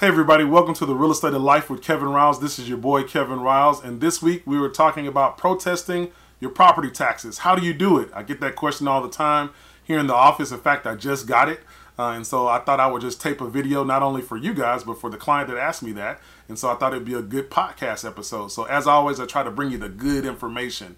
Hey everybody, welcome to the Real Estate of Life with Kevin Riles. This is your boy Kevin Riles, and this week we were talking about protesting your property taxes. How do you do it? I get that question all the time here in the office. In fact, I just got it. Uh, and so I thought I would just tape a video not only for you guys, but for the client that asked me that. And so I thought it'd be a good podcast episode. So as always, I try to bring you the good information.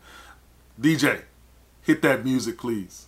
DJ, hit that music, please.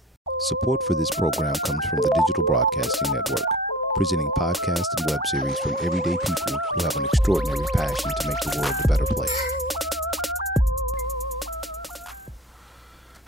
Support for this program comes from the Digital Broadcasting Network presenting podcasts and web series from everyday people who have an extraordinary passion to make the world a better place.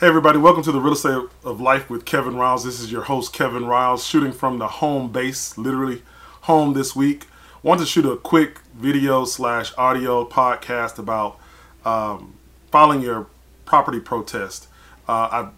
Hey everybody, welcome to the Real Estate of Life with Kevin Riles. This is your host Kevin Riles, shooting from the home base, literally home this week. Want to shoot a quick video slash audio podcast about um, filing your property protest. Uh, I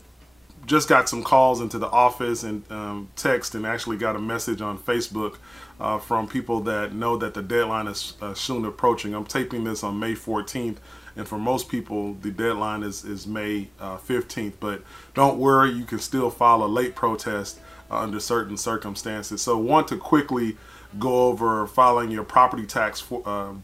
just got some calls into the office and um, text and actually got a message on Facebook uh, from people that know that the deadline is uh, soon approaching. I'm taping this on May 14th, and for most people, the deadline is, is May uh, 15th. But don't worry, you can still file a late protest uh, under certain circumstances. So, want to quickly go over filing your property tax for, um,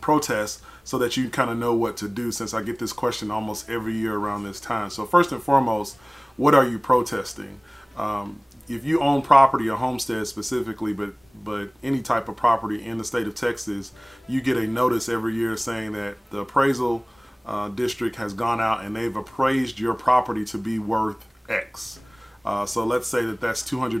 protest so that you kind of know what to do since I get this question almost every year around this time. So, first and foremost, what are you protesting? Um, if you own property, a homestead specifically, but but any type of property in the state of Texas, you get a notice every year saying that the appraisal uh, district has gone out and they've appraised your property to be worth X. Uh, so let's say that that's two hundred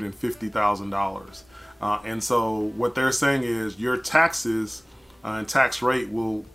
and fifty thousand uh, dollars, and so what they're saying is your taxes uh, and tax rate will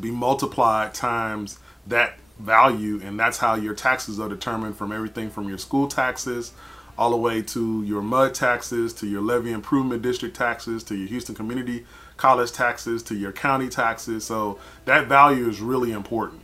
be multiplied times that value, and that's how your taxes are determined from everything from your school taxes all the way to your MUD taxes, to your levee improvement district taxes, to your Houston Community College taxes, to your county taxes. So that value is really important.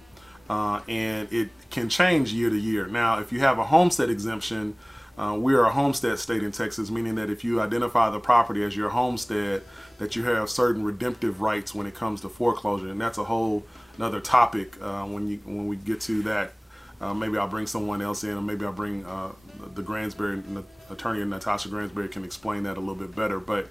Uh, and it can change year to year. Now, if you have a homestead exemption, uh, we are a homestead state in Texas, meaning that if you identify the property as your homestead, that you have certain redemptive rights when it comes to foreclosure, and that's a whole another topic uh, when you when we get to that. Uh, maybe I'll bring someone else in, or maybe I'll bring uh, the Gransberry attorney Natasha Gransberry can explain that a little bit better. But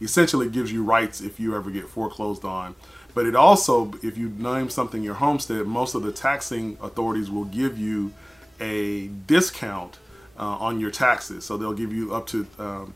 essentially, gives you rights if you ever get foreclosed on. But it also, if you name something your homestead, most of the taxing authorities will give you a discount uh, on your taxes. So they'll give you up to um,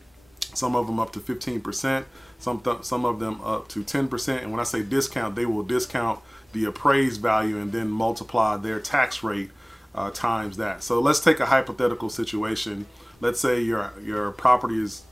some of them up to 15%, some some of them up to 10%. And when I say discount, they will discount the appraised value and then multiply their tax rate uh, times that. So let's take a hypothetical situation. Let's say your your property is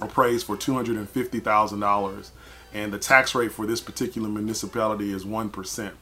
appraised for two hundred and the tax rate for this particular municipality is one percent.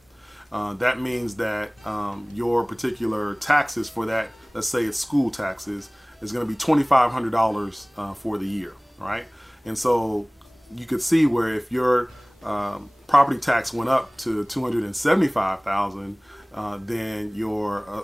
Uh, that means that um, your particular taxes for that, let's say it's school taxes, is going to be $2,500 uh, for the year, right? And so you could see where if your um, property tax went up to 275,000, uh, then your uh,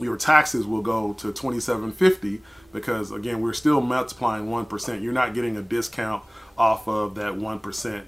your taxes will go to 2750 because again we're still multiplying 1%. You're not getting a discount off of that 1%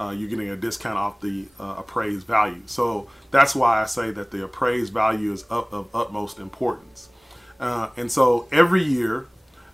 uh, you're getting a discount off the uh, appraised value. So that's why I say that the appraised value is up, of utmost importance. Uh, and so every year,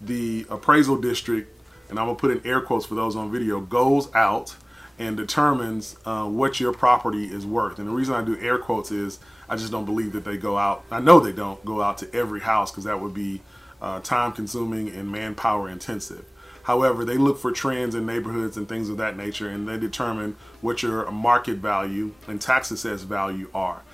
the appraisal district, and I'm gonna put in air quotes for those on video, goes out and determines uh, what your property is worth. And the reason I do air quotes is I just don't believe that they go out. I know they don't go out to every house because that would be uh, time consuming and manpower intensive. However, they look for trends in neighborhoods and things of that nature, and they determine what your market value and tax assessed value are,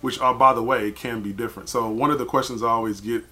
which, are, by the way, can be different. So, one of the questions I always get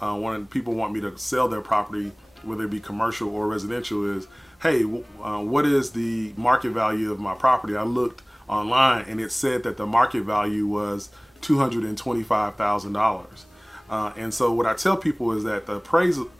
uh, when people want me to sell their property, whether it be commercial or residential, is hey, uh, what is the market value of my property? I looked online and it said that the market value was $225,000. Uh, and so, what I tell people is that the appraisal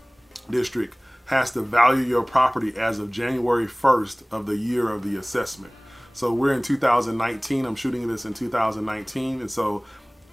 district has to value your property as of January 1st of the year of the assessment. So we're in 2019. I'm shooting this in 2019, and so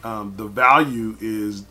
um, the value is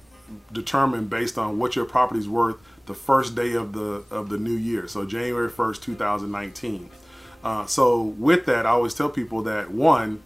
determined based on what your property is worth the first day of the of the new year. So January 1st, 2019. Uh, so with that, I always tell people that one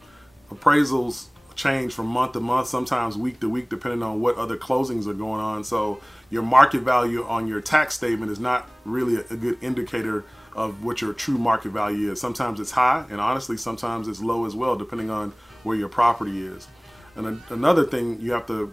appraisals change from month to month, sometimes week to week, depending on what other closings are going on. So your market value on your tax statement is not really a, good indicator of what your true market value is. Sometimes it's high, and honestly, sometimes it's low as well, depending on where your property is. And a, another thing you have to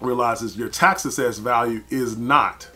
realize is your tax assessed value is not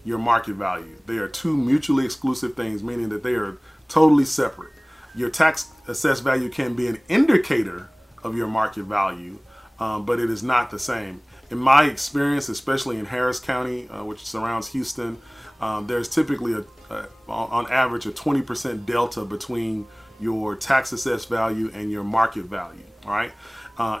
your market value. They are two mutually exclusive things, meaning that they are totally separate. Your tax assessed value can be an indicator of your market value, um, but it is not the same. In my experience, especially in Harris County, uh, which surrounds Houston, um, there's typically a, a, on average a 20% delta between your tax assessed value and your market value. Right, uh,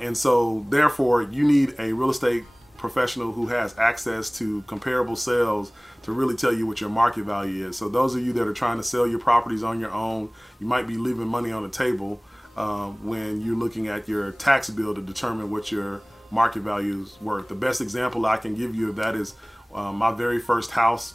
and so therefore you need a real estate professional who has access to comparable sales to really tell you what your market value is. So those of you that are trying to sell your properties on your own, you might be leaving money on the table uh, when you're looking at your tax bill to determine what your market value is worth. The best example I can give you of that is uh, my very first house.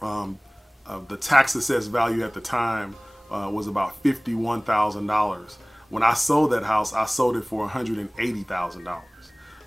Um, uh, the tax assessed value at the time uh, was about fifty-one thousand dollars. When I sold that house, I sold it for one hundred and eighty thousand dollars.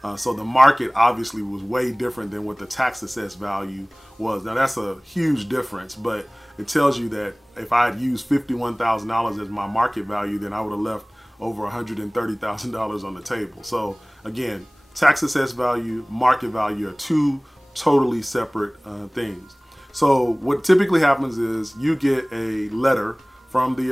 Uh, so the market obviously was way different than what the tax assessed value was. Now that's a huge difference, but it tells you that if I had used fifty-one thousand dollars as my market value, then I would have left over one hundred and thirty thousand dollars on the table. So again, tax assessed value, market value are two totally separate uh, things. So what typically happens is you get a letter from the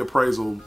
appraisal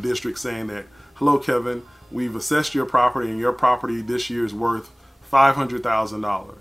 district saying that, "Hello, Kevin." we've assessed your property and your property this year is worth $500,000.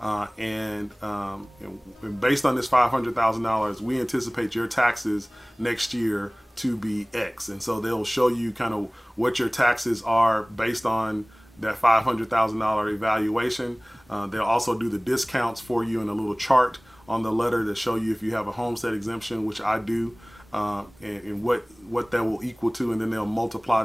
Uh, and, um, and based on this $500,000, we anticipate your taxes next year to be X. And so they'll show you kind of what your taxes are based on that $500,000 evaluation. Uh, they'll also do the discounts for you in a little chart on the letter to show you if you have a homestead exemption, which I do, uh, and, and, what what that will equal to, and then they'll multiply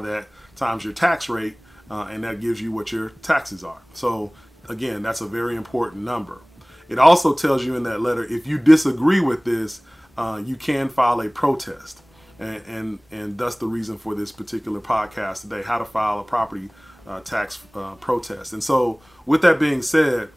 that times your tax rate, uh, and that gives you what your taxes are. So again, that's a very important number. It also tells you in that letter if you disagree with this, uh, you can file a protest, and, and and that's the reason for this particular podcast today: how to file a property uh, tax uh, protest. And so, with that being said,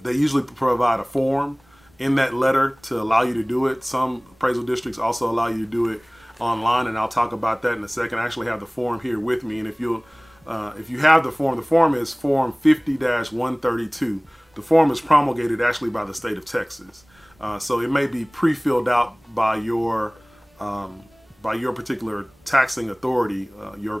they usually provide a form in that letter to allow you to do it. Some appraisal districts also allow you to do it online, and I'll talk about that in a second. I actually have the form here with me, and if you'll, uh, if you have the form, the form is Form 50-132. The form is promulgated actually by the state of Texas, uh, so it may be pre-filled out by your um, by your particular taxing authority, uh, your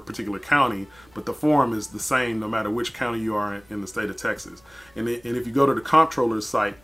particular county, but the form is the same no matter which county you are in, in the state of Texas. And, it, and if you go to the comptroller's site,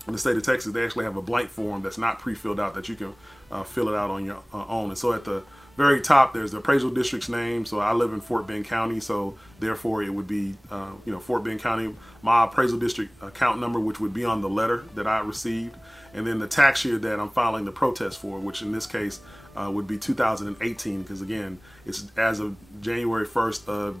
in the state of Texas, they actually have a blank form that's not pre-filled out that you can uh, fill it out on your uh, own. And so at the very top, there's the appraisal district's name. So I live in Fort Bend County, so therefore it would be, uh, you know, Fort Bend County, my appraisal district account number, which would be on the letter that I received, and then the tax year that I'm filing the protest for, which in this case uh, would be 2018, because again, it's as of January 1st of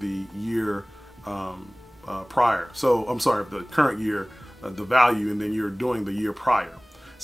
the year um, uh, prior. So I'm sorry, the current year uh, the value and then you're doing the year prior.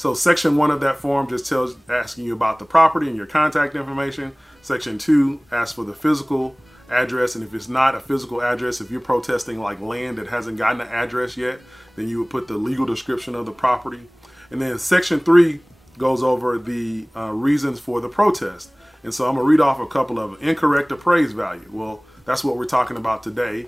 So section one of that form just tells asking you about the property and your contact information. Section two asks for the physical address and if it's not a physical address, if you're protesting like land that hasn't gotten an address yet, then you would put the legal description of the property. And then section three goes over the uh, reasons for the protest. And so I'm gonna read off a couple of incorrect appraised value. Well, that's what we're talking about today.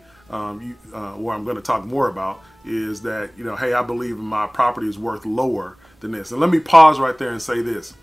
Um, you, uh, where I'm going to talk more about is that you know, hey, I believe my property is worth lower than this. And let me pause right there and say this: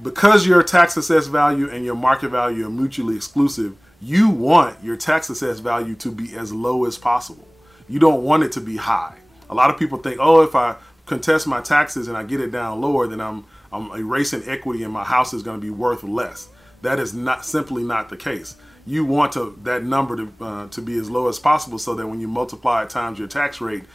because your tax assessed value and your market value are mutually exclusive, you want your tax assessed value to be as low as possible. You don't want it to be high. A lot of people think, oh, if I contest my taxes and I get it down lower, then I'm I'm erasing equity and my house is going to be worth less. That is not simply not the case you want to that number to uh, to be as low as possible so that when you multiply it times your tax rate,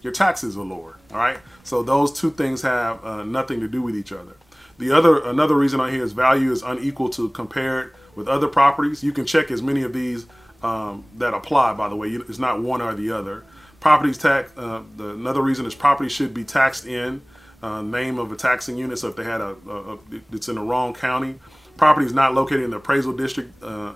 your taxes are lower. All right. So those two things have uh, nothing to do with each other. The other another reason on here is value is unequal to compare it with other properties. You can check as many of these um, that apply. By the way, it's not one or the other. Properties tax. Uh, the, another reason is property should be taxed in uh, name of a taxing unit. So if they had a, a, a, it's in the wrong county, property is not located in the appraisal district uh,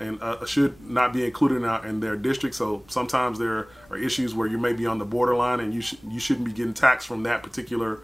and uh, should not be included in, our, in, their district. So sometimes there are issues where you may be on the borderline and you sh- you shouldn't be getting taxed from that particular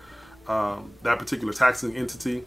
um, that particular taxing entity.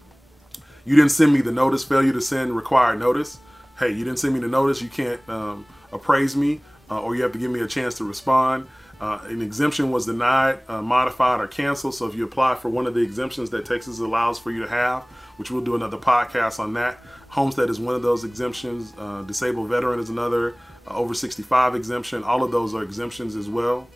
you didn't send me the notice, failure to send required notice. Hey, you didn't send me the notice, you can't um, appraise me, uh, or you have to give me a chance to respond. Uh, an exemption was denied, uh, modified, or canceled. So if you apply for one of the exemptions that Texas allows for you to have, which we'll do another podcast on that, homestead is one of those exemptions. Uh, disabled veteran is another. Uh, over 65 exemption. All of those are exemptions as well.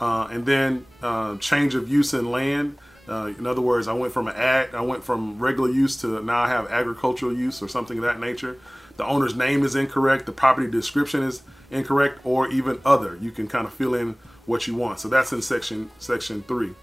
Uh, and then uh, change of use in land. in other words, I went from an ag, I went from regular use to now I have agricultural use or something of that nature. The owner's name is incorrect. The property description is incorrect, or even other. You can kind of fill in what you want. So that's in section section three.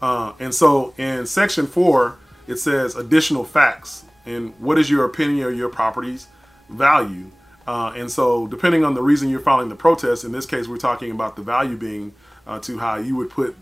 Uh, and so in section four, it says additional facts and what is your opinion of your property's value. Uh, and so depending on the reason you're filing the protest, in this case, we're talking about the value being uh, too high. You would put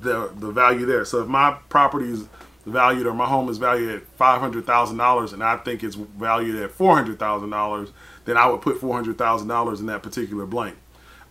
the the value there. So if my property is valued or my home is valued at five hundred thousand dollars and I think it's valued at four hundred thousand dollars, then I would put four hundred thousand dollars in that particular blank.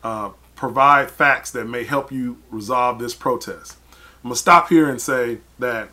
Uh, provide facts that may help you resolve this protest. I'm gonna stop here and say that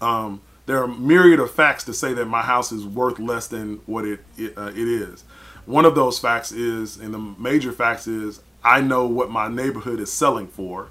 um, there are myriad of facts to say that my house is worth less than what it it, uh, it is. One of those facts is, and the major facts is, I know what my neighborhood is selling for,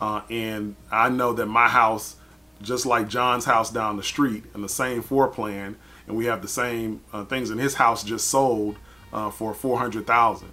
uh, and I know that my house, just like John's house down the street, and the same floor plan, and we have the same uh, things, in his house just sold uh, for four hundred thousand.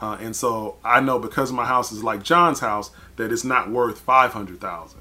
Uh, and so I know because my house is like John's house that it's not worth five hundred thousand.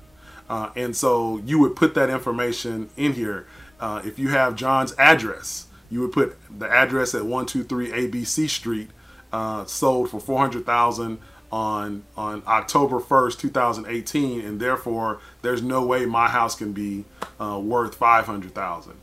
Uh, and so you would put that information in here. Uh, if you have John's address, you would put the address at one two three ABC Street, uh, sold for four hundred thousand on on October first, two thousand eighteen, and therefore there's no way my house can be uh, worth five hundred thousand.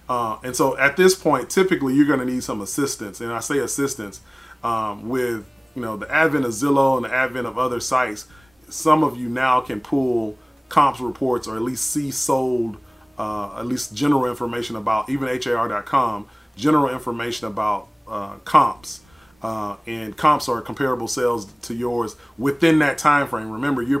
Uh, and so at this point, typically you're going to need some assistance, and I say assistance um, with you know the advent of Zillow and the advent of other sites, some of you now can pull comps reports or at least see sold, uh, at least general information about even HAR.com, general information about uh, comps. Uh, and comps are comparable sales to yours within that time frame. Remember, you're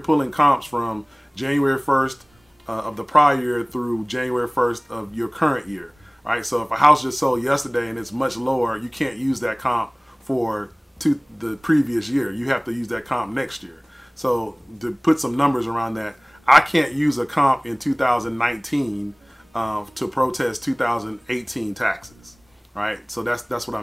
pulling comps from January 1st uh, of the prior year through January 1st of your current year. Right. So if a house just sold yesterday and it's much lower, you can't use that comp for to the previous year. You have to use that comp next year. So to put some numbers around that, I can't use a comp in 2019 uh, to protest 2018 taxes. Right. So that's that's what I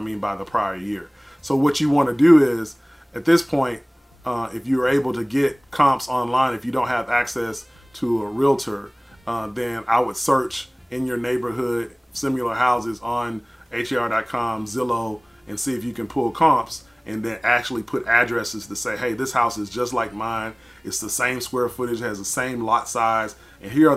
mean by the prior year. So what you want to do is at this point, uh, if you're able to get comps online, if you don't have access to a realtor, uh, then I would search in your neighborhood similar houses on HAR.com, Zillow, and see if you can pull comps and then actually put addresses to say, hey, this house is just like mine. It's the same square footage, has the same lot size, and here are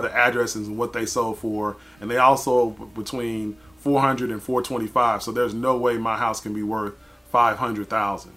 the addresses and what they sold for. And they also between 400 and 425. So there's no way my house can be worth 500,000.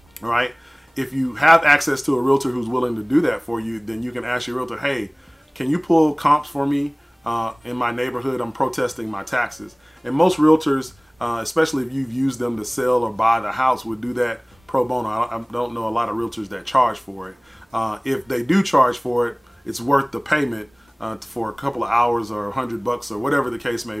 All right. If you have access to a realtor who's willing to do that for you, then you can ask your realtor, hey, can you pull comps for me uh, in my neighborhood? I'm protesting my taxes. And most realtors uh, especially if you've used them to sell or buy the house, would do that pro bono. I, don't know a lot of realtors that charge for it. Uh, if they do charge for it, it's worth the payment uh, for a couple of hours or a hundred bucks or whatever the case may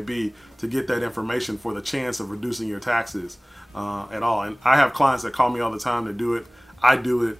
be to get that information for the chance of reducing your taxes uh, at all. And I have clients that call me all the time to do it. I do it,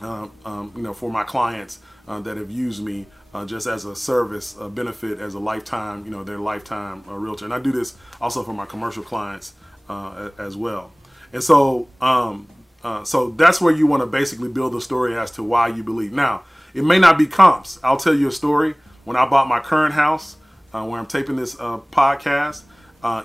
um, um, you know, for my clients uh, that have used me uh, just as a service, a benefit as a lifetime, you know, their lifetime uh, realtor. And I do this also for my commercial clients uh, as well. And so, um, uh, so that's where you want to basically build the story as to why you believe. Now, it may not be comps. I'll tell you a story. When I bought my current house, uh, where I'm taping this uh, podcast,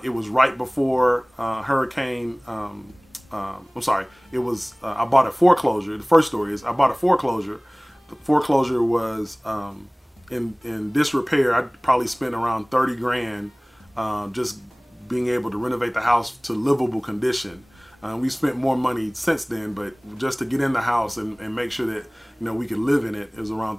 it was right before Hurricane. Um, I'm sorry. It was I bought a foreclosure. The first story is I bought a foreclosure. The foreclosure was um, in in disrepair, I probably spent around thirty grand um, just being able to renovate the house to livable condition. Uh, we spent more money since then, but just to get in the house and, and make sure that you know we could live in it, it was around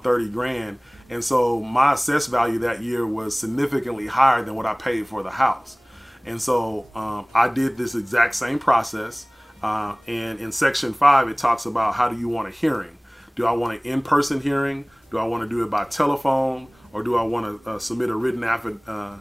thirty grand. And so my assessed value that year was significantly higher than what I paid for the house. And so um, I did this exact same process. Uh, and in section five, it talks about how do you want a hearing? Do I want an in-person hearing? Do I want to do it by telephone or do I want to uh, submit a written affidavit? Uh,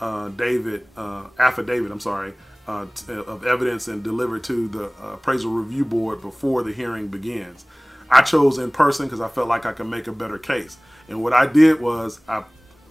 uh, David uh, affidavit. I'm sorry. Of evidence and deliver to the appraisal review board before the hearing begins. I chose in person because I felt like I could make a better case. And what I did was I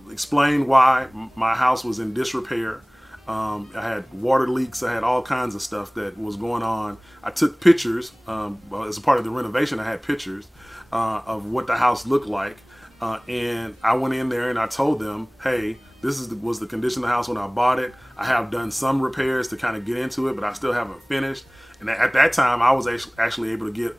explained why my house was in disrepair. Um, I had water leaks. I had all kinds of stuff that was going on. I took pictures um, well, as a part of the renovation. I had pictures uh, of what the house looked like, uh, and I went in there and I told them, "Hey, this is the, was the condition of the house when I bought it. I have done some repairs to kind of get into it, but I still haven't finished. And at that time, I was actually able to get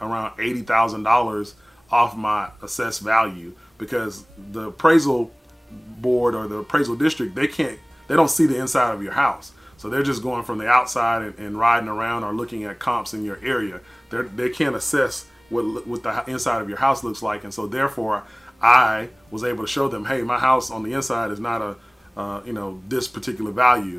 around eighty thousand dollars off my assessed value because the appraisal board or the appraisal district they can't they don't see the inside of your house. So they're just going from the outside and, and riding around or looking at comps in your area. They they can't assess what what the inside of your house looks like, and so therefore I was able to show them, hey, my house on the inside is not a uh, you know this particular value.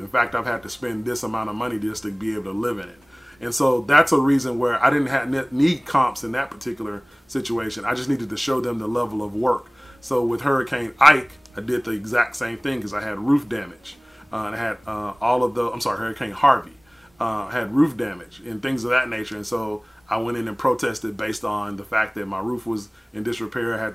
In fact, I've had to spend this amount of money just to be able to live in it. And so that's a reason where I didn't have need comps in that particular situation. I just needed to show them the level of work. So with Hurricane Ike, I did the exact same thing because I had roof damage. Uh, and I had uh, all of the, I'm sorry, Hurricane Harvey. Uh, had roof damage and things of that nature. And so I went in and protested based on the fact that my roof was in disrepair. I had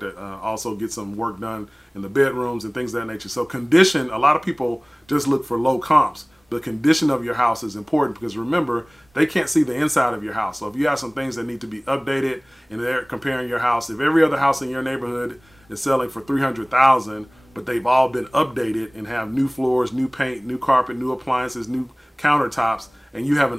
to uh, also get some work done in the bedrooms and things of that nature. So condition, a lot of people just look for low comps. The condition of your house is important because remember, they can't see the inside of your house. So if you have some things that need to be updated and they're comparing your house, if every other house in your neighborhood is selling for 300,000, but they've all been updated and have new floors, new paint, new carpet, new appliances, new countertops, and you haven't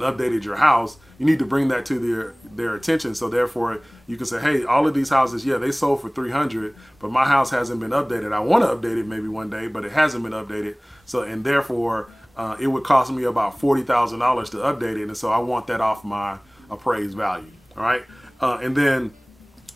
updated your house, you need to bring that to their their attention. So therefore, you can say, hey, all of these houses, yeah, they sold for 300, but my house hasn't been updated. I want to update it maybe one day, but it hasn't been updated. So and therefore, uh, it would cost me about forty thousand dollars to update it, and so I want that off my appraised value. All right, uh, and then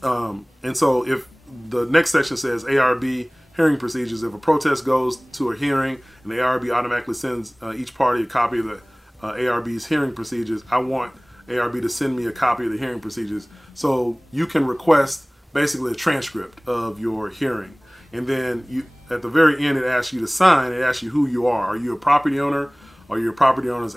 um, and so if the next section says ARB hearing procedures, if a protest goes to a hearing and the ARB automatically sends uh, each party a copy of the uh, ARB's hearing procedures, I want ARB to send me a copy of the hearing procedures. So you can request basically a transcript of your hearing. And then you at the very end it asks you to sign, it asks you who you are. Are you a property owner? Are you a property owner's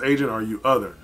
agent? Are you other?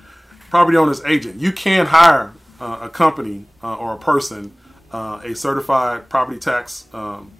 Property owner's agent. You can hire uh, a company uh, or a person, uh, a certified property tax um,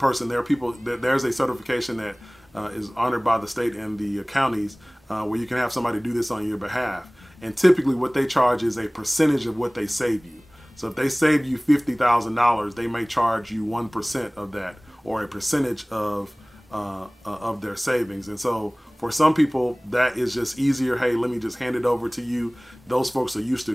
person. There are people, that there's a certification that uh, is honored by the state and the counties uh, where you can have somebody do this on your behalf. And typically, what they charge is a percentage of what they save you. So if they save you fifty thousand dollars, they may charge you one percent of that, or a percentage of uh, uh, of their savings. And so for some people, that is just easier. Hey, let me just hand it over to you. Those folks are used to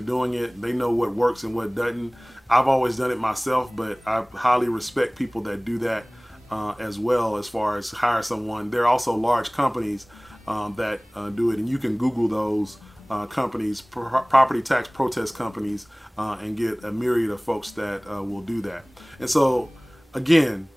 doing it. They know what works and what doesn't. I've always done it myself, but I highly respect people that do that uh, as well. As far as hire someone, there are also large companies um, that uh, do it, and you can Google those uh, companies, pro- property tax protest companies, uh, and get a myriad of folks that uh, will do that. And so, again,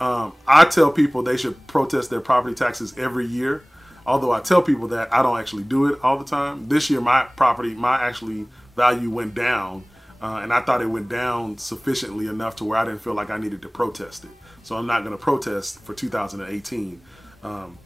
um, I tell people they should protest their property taxes every year. Although I tell people that I don't actually do it all the time. This year, my property, my actually value went down, uh, and I thought it went down sufficiently enough to where I didn't feel like I needed to protest it. So I'm not going to protest for 2018. Um,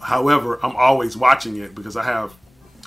however, I'm always watching it because I have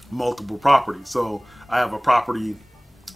multiple properties. So I have a property,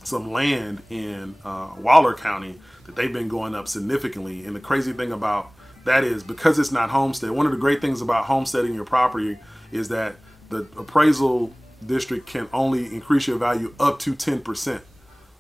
some land in uh, Waller County that they've been going up significantly. And the crazy thing about that is because it's not homestead. One of the great things about homesteading your property is that the appraisal district can only increase your value up to 10%,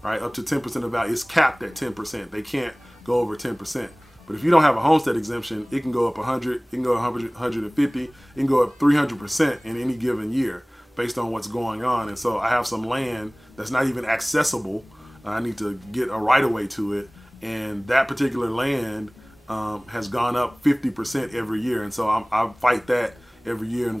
right? Up to 10% of value. It's capped at 10%. They can't go over 10%. But if you don't have a homestead exemption, it can go up 100, it can go 100, 150, it can go up 300% in any given year based on what's going on. And so I have some land that's not even accessible. I need to get a right of way to it. And that particular land um, has gone up 50% every year. And so I'm, i fight that every year in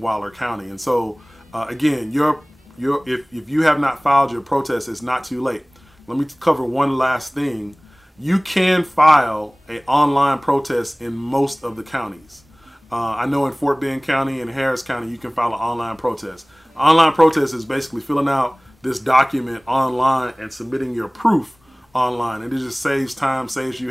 Waller County. And so, uh, again, your, your, if, if you have not filed your protest, it's not too late. Let me cover one last thing. You can file an online protest in most of the counties. Uh, I know in Fort Bend County and Harris County, you can file an online protest. Online protest is basically filling out this document online and submitting your proof online. And it just saves time, saves you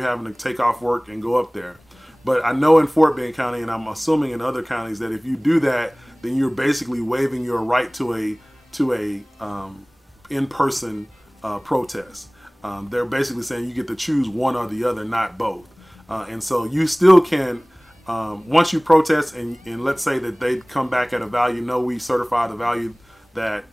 having to take off work and go up there. But I know in Fort Bend County, and I'm assuming in other counties, that if you do that, then you're basically waiving your right to a to a um, in-person uh, protest. Um, they're basically saying you get to choose one or the other, not both. Uh, and so you still can, um, once you protest, and, and let's say that they come back at a value, no, we certify the value that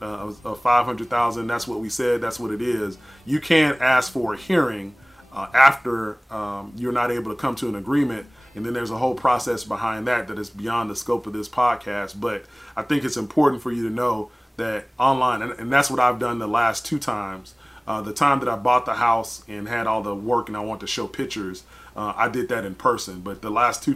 uh, of 500,000. That's what we said. That's what it is. You can't ask for a hearing uh, after um, you're not able to come to an agreement. And then there's a whole process behind that that is beyond the scope of this podcast. But I think it's important for you to know that online, and, and that's what I've done the last two times. Uh, the time that I bought the house and had all the work and I want to show pictures, uh, I did that in person. But the last two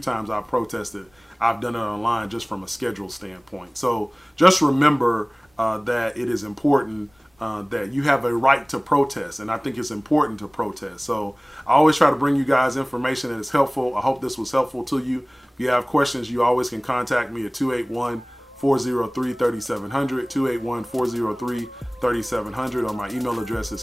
times I've protested, I've done it online just from a schedule standpoint. So just remember uh, that it is important uh, that you have a right to protest, and I think it's important to protest. So I always try to bring you guys information that is helpful. I hope this was helpful to you. If you have questions, you always can contact me at 281 403 3700, 281 403 3700, or my email address is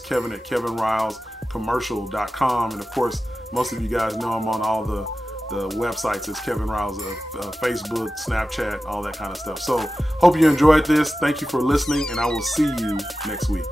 kevin at kevinrilescommercial.com. And of course, most of you guys know I'm on all the the websites is Kevin Riles, uh, uh, Facebook, Snapchat, all that kind of stuff. So, hope you enjoyed this. Thank you for listening, and I will see you next week.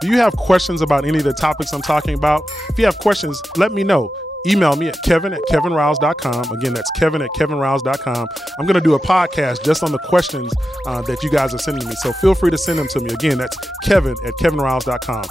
Do you have questions about any of the topics I'm talking about? If you have questions, let me know. Email me at kevin at kevinriles.com. Again, that's kevin at kevinriles.com. I'm going to do a podcast just on the questions uh, that you guys are sending me. So feel free to send them to me. Again, that's kevin at kevinriles.com.